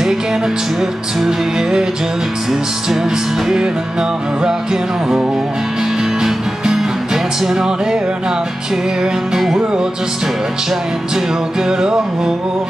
Taking a trip to the edge of existence Living on a rock and roll. I'm Dancing on air, not a care in the world Just uh, trying to get a hold.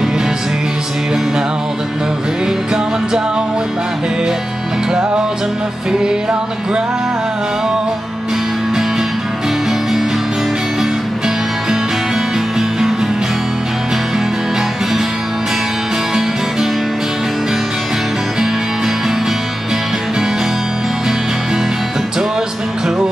It is easier now than the rain coming down With my head in the clouds and my feet on the ground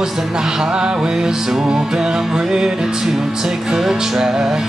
closed and the highway is open. I'm ready to take the track.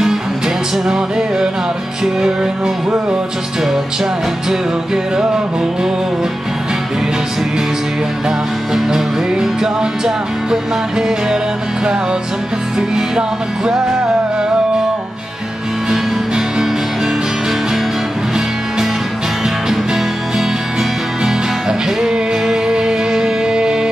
I'm dancing on air, not a care in the world Just trying to get a hold. It is easier now than the rain coming down With my head in the clouds and my feet on the ground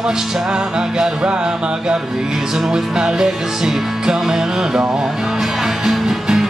so much time. I got rhyme, I got reason with my legacy coming along.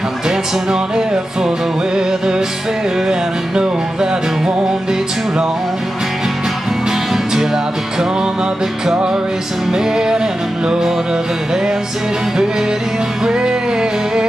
I'm dancing on air for the weather's fair And I know that it won't be too long Till I become a big car racing man And I'm lord of the land sitting pretty and grand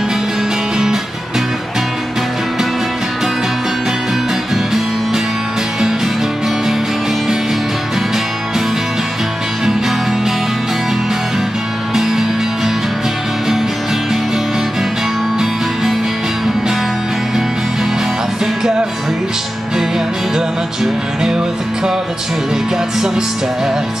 end my journey with a car that's really got some stats.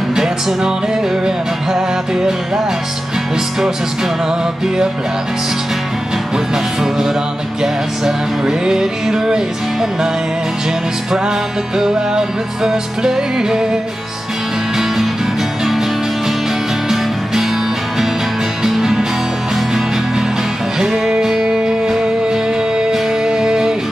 I'm dancing on air and I'm happy at last. This course is gonna be a blast. With my foot on the gas I'm ready to race And my engine is primed to go out with first place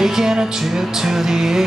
taking a trip to the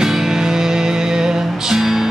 edge